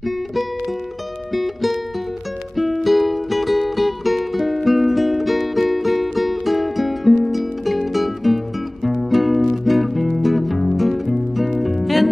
En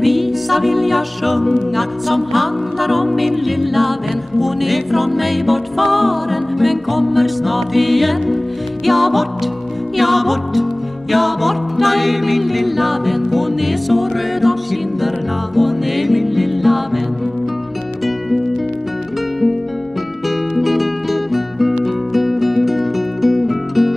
visa vill jag sjunga som handlar om min lilla vän. Hon är från mig bortfaren men kommer snart igen. Ja bort, ja bort, ja borta är min lilla vän.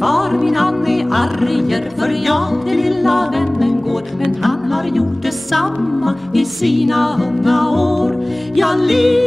Far min han är arger för jag till lilla vännen går. Men han har gjort detsamma i sina unga år. Jag lever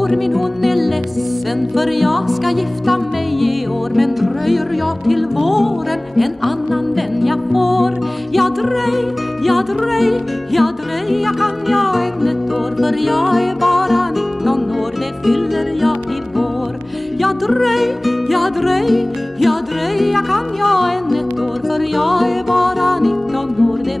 min hon är ledsen för jag ska gifta mig i år. Men dröjer jag till våren en annan vän jag får. Jag dröj, jag dröj, jag dröj, jag kan jag än ett år? För jag är bara 19 år, det fyller jag i vår. Jag dröj, jag dröj, jag dröj, jag kan jag än ett år? För jag är bara 19 år, det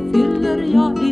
fyller jag i vår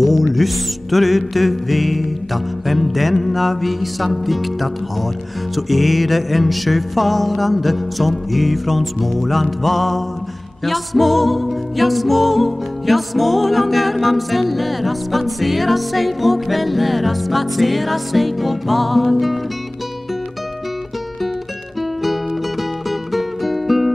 och lyster du veta vem denna visan diktat har så är det en sjöfarande som ifrån Småland var. Ja små, ja små, ja Småland där mamseller spatsera sig på kvällera, spatsera sig på bal.